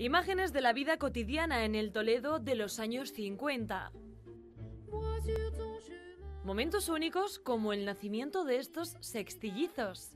Imágenes de la vida cotidiana en el Toledo de los años 50. Momentos únicos como el nacimiento de estos sextillizos.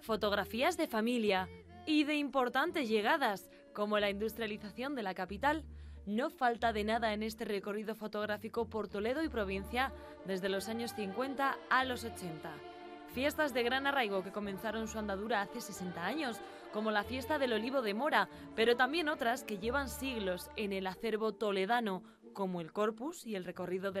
Fotografías de familia y de importantes llegadas como la industrialización de la capital. No falta de nada en este recorrido fotográfico por Toledo y provincia desde los años 50 a los 80. Fiestas de gran arraigo que comenzaron su andadura hace 60 años, como la fiesta del olivo de Mora, pero también otras que llevan siglos en el acervo toledano, como el Corpus y el recorrido de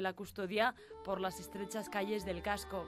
la custodia por las estrechas calles del casco.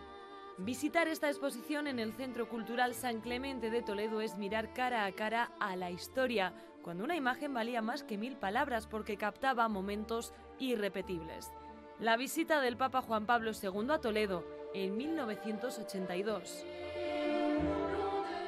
Visitar esta exposición en el Centro Cultural San Clemente de Toledo es mirar cara a cara a la historia, cuando una imagen valía más que mil palabras porque captaba momentos irrepetibles. La visita del Papa Juan Pablo II a Toledo en 1982.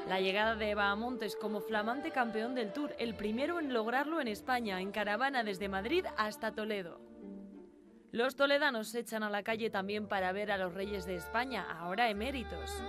La llegada de Eva Montes como flamante campeón del Tour, el primero en lograrlo en España, en caravana desde Madrid hasta Toledo. Los toledanos se echan a la calle también para ver a los reyes de España, ahora eméritos.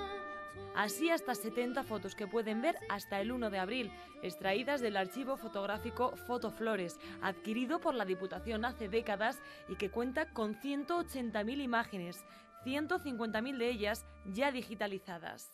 Así hasta 70 fotos que pueden ver hasta el 1 de abril, extraídas del archivo fotográfico Fotoflores, adquirido por la Diputación hace décadas y que cuenta con 180.000 imágenes, 150.000 de ellas ya digitalizadas.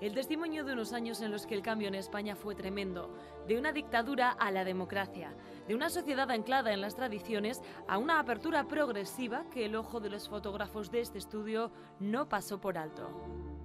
El testimonio de unos años en los que el cambio en España fue tremendo, de una dictadura a la democracia, de una sociedad anclada en las tradiciones a una apertura progresiva que el ojo de los fotógrafos de este estudio no pasó por alto.